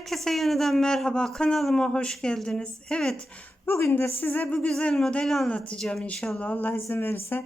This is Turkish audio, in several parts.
Herkese yeniden merhaba kanalıma hoş geldiniz. Evet bugün de size bu güzel modeli anlatacağım inşallah Allah izin verirse.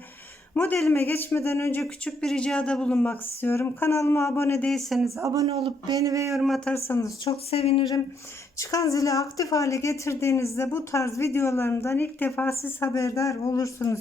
Modelime geçmeden önce küçük bir ricada bulunmak istiyorum. Kanalıma abone değilseniz abone olup beğeni ve yorum atarsanız çok sevinirim. Çıkan zili aktif hale getirdiğinizde bu tarz videolarımdan ilk defa siz haberdar olursunuz.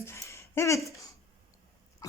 Evet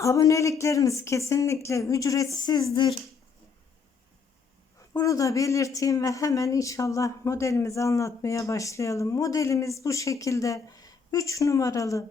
aboneliklerimiz kesinlikle ücretsizdir. Bunu da belirteyim ve hemen inşallah modelimizi anlatmaya başlayalım. Modelimiz bu şekilde 3 numaralı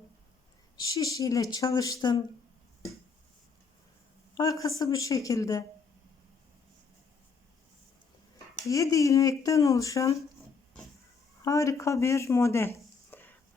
şiş ile çalıştım. Arkası bu şekilde. 7 ilmekten oluşan harika bir model.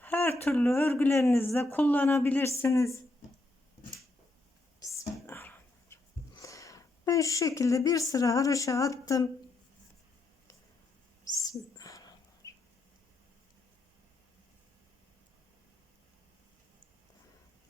Her türlü örgülerinizde kullanabilirsiniz. Bismillah. Ben şu şekilde bir sıra haroşa attım.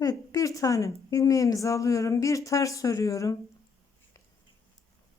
Evet bir tane ilmeğimizi alıyorum. Bir ters örüyorum.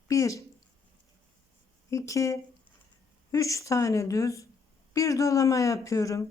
Bir, iki, üç tane düz. Bir dolama yapıyorum.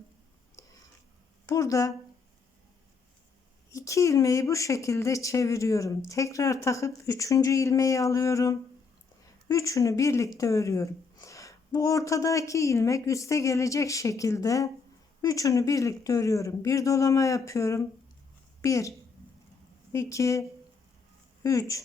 Burada iki ilmeği bu şekilde çeviriyorum. Tekrar takıp üçüncü ilmeği alıyorum. Üçünü birlikte örüyorum. Bu ortadaki ilmek üste gelecek şekilde üçünü birlikte örüyorum. Bir dolama yapıyorum. 1 2 3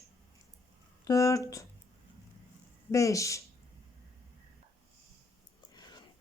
4 5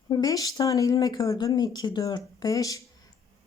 5 tane ilmek ördüm 2 4 5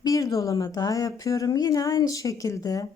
bir dolama daha yapıyorum. Yine aynı şekilde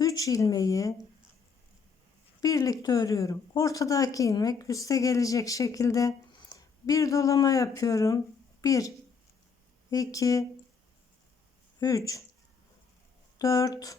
3 ilmeği birlikte örüyorum. Ortadaki ilmek üste gelecek şekilde bir dolama yapıyorum. 1 2 3 4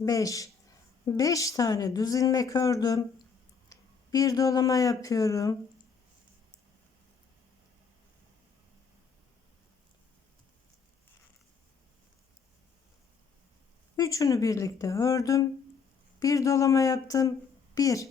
5 5 tane düz ilmek ördüm. Bir dolama yapıyorum Üçünü birlikte ördüm. Bir dolama yaptım. 1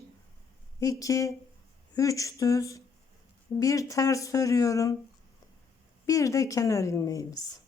2 3 düz bir ters örüyorum. Bir de kenar ilmeğimiz.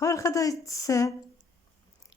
Arkada ise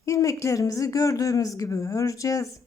ilmeklerimizi gördüğümüz gibi öreceğiz.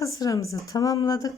Arka sıramızı tamamladık.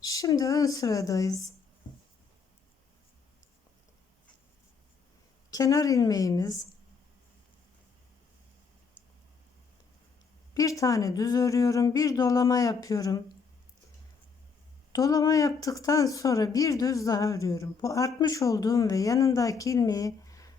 Şimdi ön sıradayız. Kenar ilmeğimiz bir tane düz örüyorum. Bir dolama yapıyorum. Dolama yaptıktan sonra bir düz daha örüyorum. Bu artmış olduğum ve yanındaki ilmeği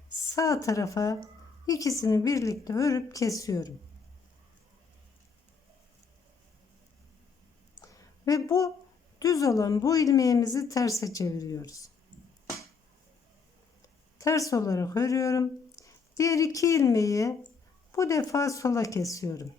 sağ tarafa ikisini birlikte örüp kesiyorum. Ve bu düz olan bu ilmeğimizi terse çeviriyoruz. Ters olarak örüyorum. Diğer iki ilmeği bu defa sola kesiyorum.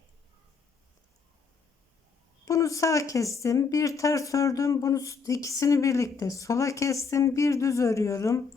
Bunu sağ kestim. Bir ters ördüm. Bunu ikisini birlikte sola kestim. Bir düz örüyorum.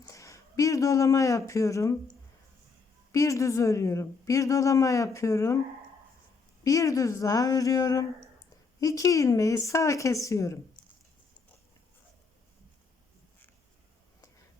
Bir dolama yapıyorum. Bir düz örüyorum. Bir dolama yapıyorum. Bir düz daha örüyorum. 2 ilmeği sağ kesiyorum.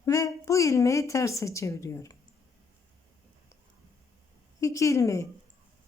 Ve bu ilmeği terse çeviriyorum. 2 ilmeği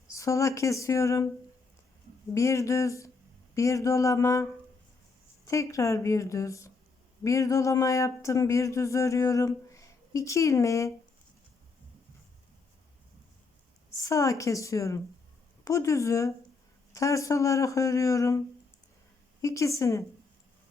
sola kesiyorum. Bir düz, bir dolama, tekrar bir düz, bir dolama yaptım, bir düz örüyorum. 2 ilmeği sağ kesiyorum. Bu düzü ters olarak örüyorum. İkisini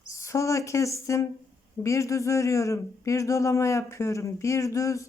sola kestim. Bir düz örüyorum. Bir dolama yapıyorum. Bir düz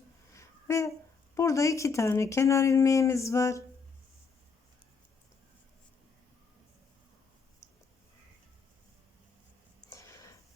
ve burada iki tane kenar ilmeğimiz var.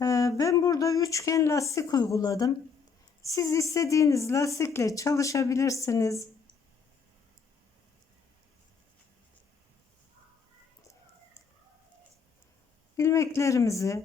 Ee, ben burada üçgen lastik uyguladım. Siz istediğiniz lastikle çalışabilirsiniz. İlmeklerimizi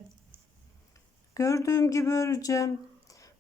gördüğüm gibi öreceğim.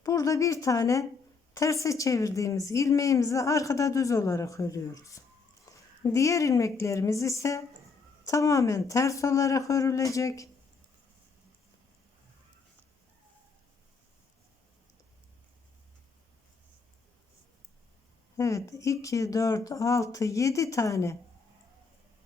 Burada bir tane terse çevirdiğimiz ilmeğimizi arkada düz olarak örüyoruz. Diğer ilmeklerimiz ise tamamen ters olarak örülecek. Evet 2 4 6 7 tane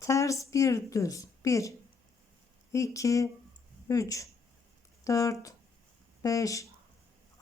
ters bir düz 1 2 3 4 5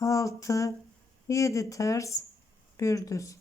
6 7 ters bir düz.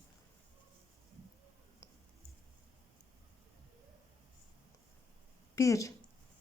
Bir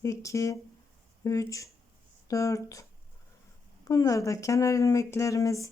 iki üç dört. Bunlar da kenar ilmeklerimiz.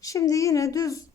Şimdi yine düz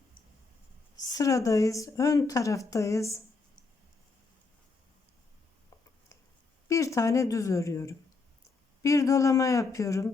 sıradayız ön taraftayız bir tane düz örüyorum bir dolama yapıyorum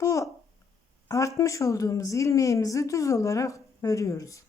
bu artmış olduğumuz ilmeğimizi düz olarak örüyoruz.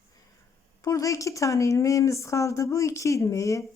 Burada iki tane ilmeğimiz kaldı. Bu iki ilmeği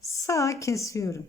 sağa kesiyorum.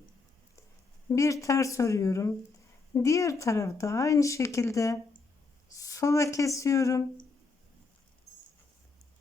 Bir ters örüyorum. Diğer tarafta aynı şekilde sola kesiyorum.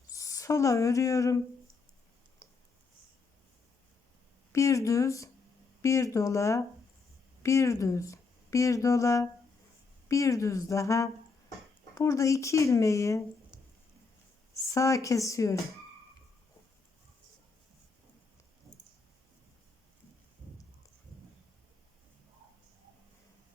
Sola örüyorum. Bir düz, bir dola, bir düz, bir dola, bir düz daha Burada iki ilmeği sağ kesiyorum.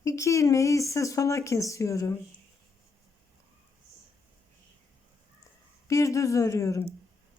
İki ilmeği ise sola kesiyorum. Bir düz örüyorum.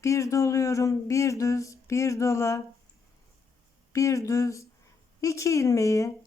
Bir doluyorum. Bir düz, bir dola, bir düz. İki ilmeği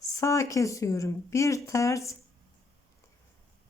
sağ kesiyorum. Bir ters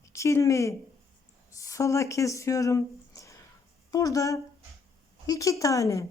iki ilmeği sola kesiyorum. Burada iki tane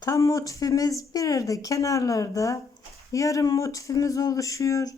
tam motifimiz birer de kenarlarda yarım motifimiz oluşuyor.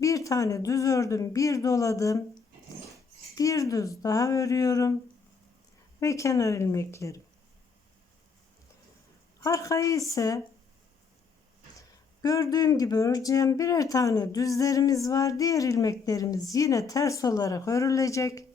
Bir tane düz ördüm, bir doladım. Bir düz daha örüyorum ve kenar ilmeklerim. Arkayı ise Gördüğüm gibi öreceğim birer tane düzlerimiz var. Diğer ilmeklerimiz yine ters olarak örülecek.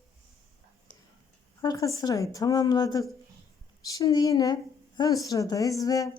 Arka sırayı tamamladık. Şimdi yine ön sıradayız ve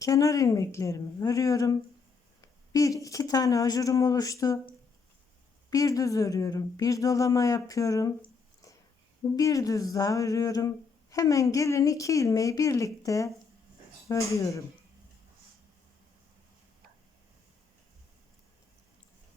kenar ilmeklerimi örüyorum. Bir iki tane ajurum oluştu. Bir düz örüyorum. Bir dolama yapıyorum. Bir düz daha örüyorum. Hemen gelin iki ilmeği birlikte örüyorum.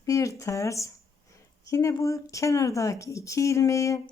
Bir ters. Yine bu kenardaki iki ilmeği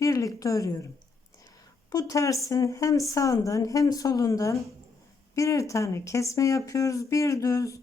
birlikte örüyorum. Bu tersin hem sağından hem solundan birer tane kesme yapıyoruz. Bir düz,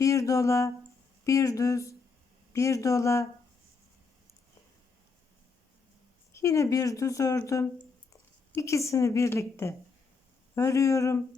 bir dola, bir düz, bir dola. Yine bir düz ördüm ikisini birlikte örüyorum.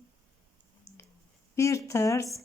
Bir ters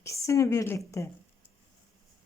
ikisini birlikte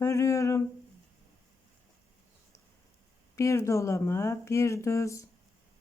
örüyorum. Bir dolama, bir düz,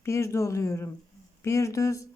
bir doluyorum. Bir düz,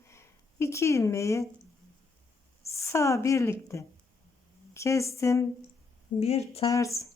iki ilmeği sağ birlikte kestim. Bir ters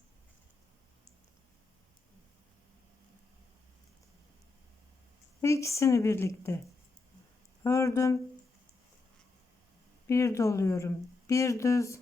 ikisini birlikte ördüm. Bir doluyorum. Bir düz.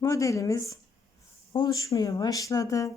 Modelimiz oluşmaya başladı.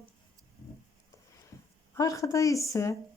Arkada ise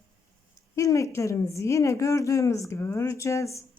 ilmeklerimizi yine gördüğümüz gibi öreceğiz.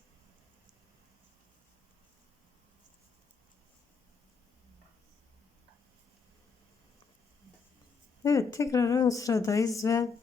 Evet tekrar ön sıradayız ve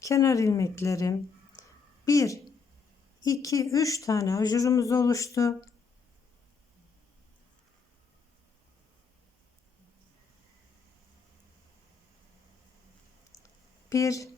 kenar ilmeklerim 1 2 3 tane ajurumuz oluştu. Bir,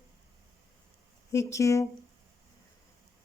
iki,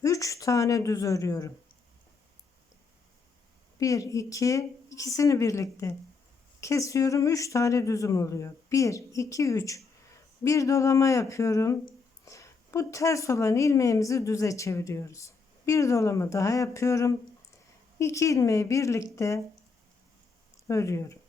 üç tane düz örüyorum. 1 2 ikisini birlikte kesiyorum 3 tane düzüm oluyor. 1 2 3 bir dolama yapıyorum. Bu ters olan ilmeğimizi düze çeviriyoruz. Bir dolama daha yapıyorum. 2 ilmeği birlikte örüyorum.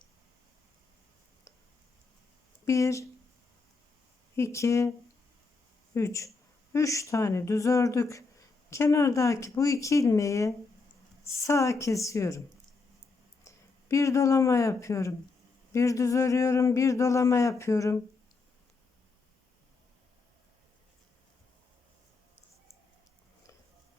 1 2 3 3 tane düz ördük. Kenardaki bu iki ilmeği sağa kesiyorum bir dolama yapıyorum. Bir düz örüyorum bir dolama yapıyorum.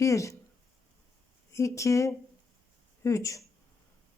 Bir iki üç.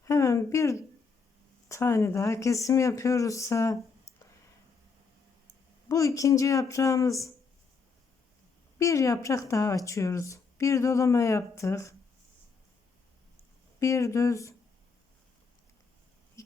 Hemen bir tane daha kesim yapıyoruzsa bu ikinci yaprağımız bir yaprak daha açıyoruz. Bir dolama yaptık. Bir düz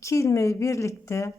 iki ilmeği birlikte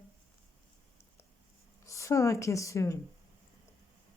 sola kesiyorum.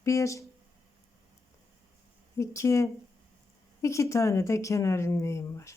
Bir, iki, iki tane de kenar ilmeğim var.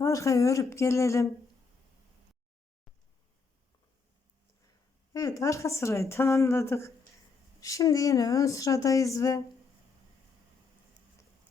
Arkayı örüp gelelim. Evet arka sırayı tamamladık. Şimdi yine ön sıradayız ve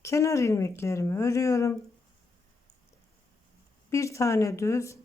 kenar ilmeklerimi örüyorum. Bir tane düz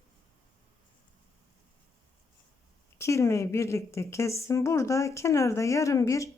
iki ilmeği birlikte kestim. Burada kenarda yarım bir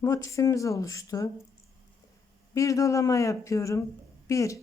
motifimiz oluştu. Bir dolama yapıyorum. 1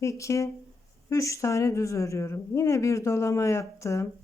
2 3 tane düz örüyorum. Yine bir dolama yaptım.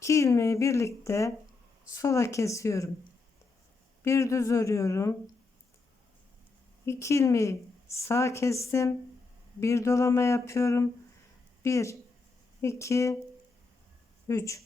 2 ilmeği birlikte sola kesiyorum. Bir düz örüyorum. 2 ilmeği sağ kestim. Bir dolama yapıyorum. 1 2 3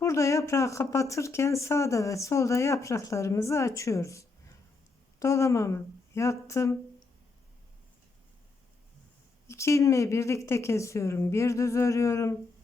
Burada yaprağı kapatırken sağda ve solda yapraklarımızı açıyoruz. Dolamamı yaptım. 2 ilmeği birlikte kesiyorum. Bir düz örüyorum.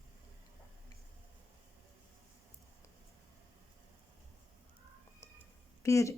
Bir,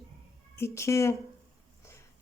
iki,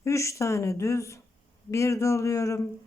üç tane düz, bir doluyorum.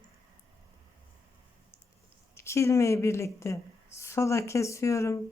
İki ilmeği birlikte sola kesiyorum.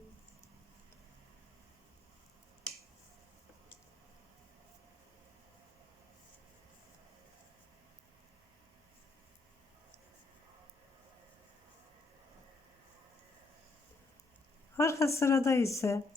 Arka sırada ise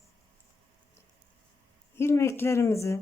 ilmeklerimizi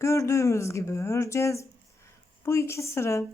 gördüğümüz gibi öreceğiz. Bu iki sıra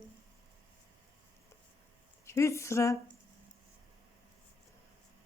3 sıra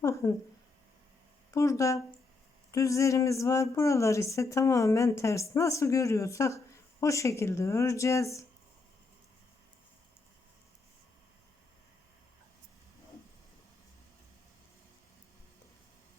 bakın burada düzlerimiz var. Buralar ise tamamen ters. Nasıl görüyorsak o şekilde öreceğiz.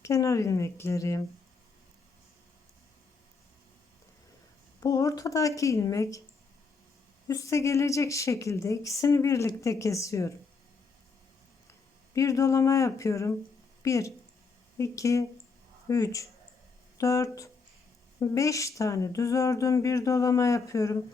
Kenar ilmeklerim. Bu ortadaki ilmek üste gelecek şekilde ikisini birlikte kesiyorum. Bir dolama yapıyorum. 1 2 3 4 5 tane düz ördüm. Bir dolama yapıyorum.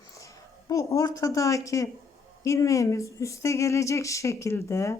Bu ortadaki ilmeğimiz üste gelecek şekilde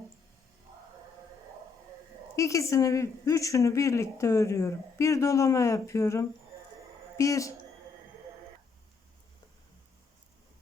ikisini üçünü birlikte örüyorum. Bir dolama yapıyorum. 1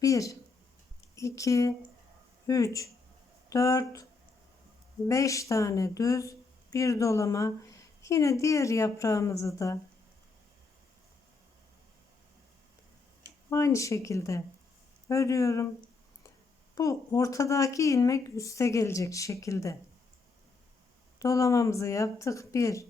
1 2 3 4 5 tane düz bir dolama. Yine diğer yaprağımızı da aynı şekilde örüyorum. Bu ortadaki ilmek üste gelecek şekilde. Dolamamızı yaptık. 1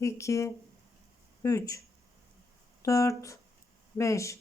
2 3 4 5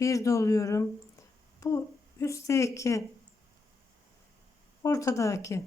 bir doluyorum bu üstteki ortadaki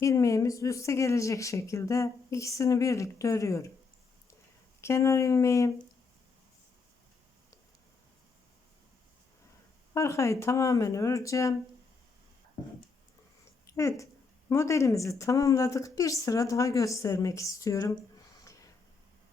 ilmeğimiz üste gelecek şekilde ikisini birlikte örüyorum. Kenar ilmeğim arkayı tamamen öreceğim. Evet modelimizi tamamladık. Bir sıra daha göstermek istiyorum.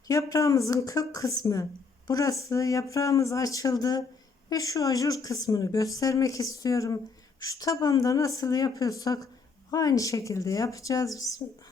yaprağımızın kök kısmı burası yaprağımız açıldı ve şu ajur kısmını göstermek istiyorum. Şu tabanda nasıl yapıyorsak aynı şekilde yapacağız. Bismillah.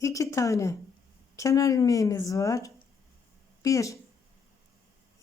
İki tane kenar ilmeğimiz var. Bir,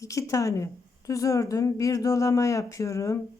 iki tane düz ördüm. Bir dolama yapıyorum.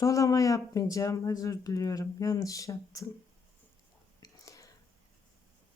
Dolama yapmayacağım. Özür diliyorum. Yanlış yaptım.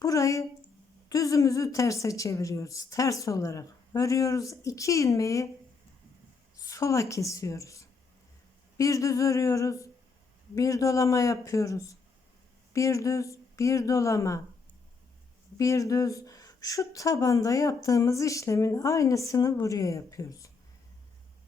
Burayı düzümüzü terse çeviriyoruz. Ters olarak örüyoruz. İki ilmeği sola kesiyoruz. Bir düz örüyoruz. Bir dolama yapıyoruz. Bir düz, bir dolama. Bir düz. Şu tabanda yaptığımız işlemin aynısını buraya yapıyoruz.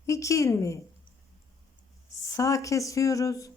İki ilmeği sağ kesiyoruz.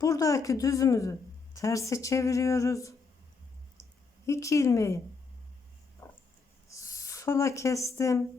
Buradaki düzümüzü terse çeviriyoruz. İki ilmeği sola kestim.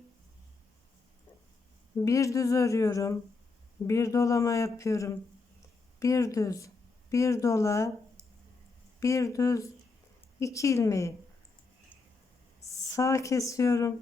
Bir düz örüyorum. Bir dolama yapıyorum. Bir düz, bir dola, bir düz, iki ilmeği sağ kesiyorum.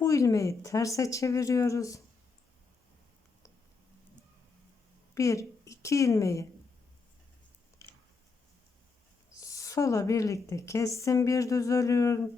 Bu ilmeği terse çeviriyoruz. Bir, iki ilmeği sola birlikte kestim. Bir düz örüyorum.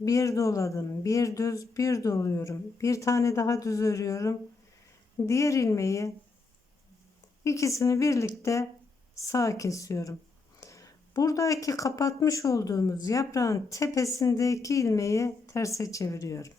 Bir doladım. Bir düz, bir doluyorum. Bir tane daha düz örüyorum. Diğer ilmeği ikisini birlikte sağ kesiyorum. Buradaki kapatmış olduğumuz yaprağın tepesindeki ilmeği terse çeviriyorum.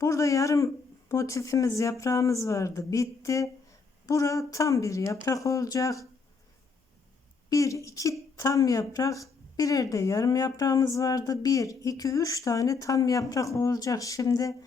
Burada yarım motifimiz yaprağımız vardı. Bitti. Bura tam bir yaprak olacak. Bir iki tam yaprak. Birer de yarım yaprağımız vardı. Bir, iki, üç tane tam yaprak olacak şimdi.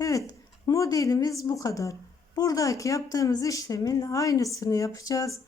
Evet modelimiz bu kadar. Buradaki yaptığımız işlemin aynısını yapacağız.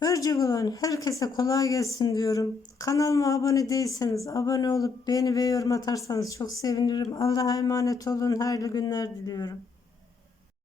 Örecek olan herkese kolay gelsin diyorum. Kanalıma abone değilseniz abone olup beğeni ve yorum atarsanız çok sevinirim. Allah'a emanet olun. Hayırlı günler diliyorum.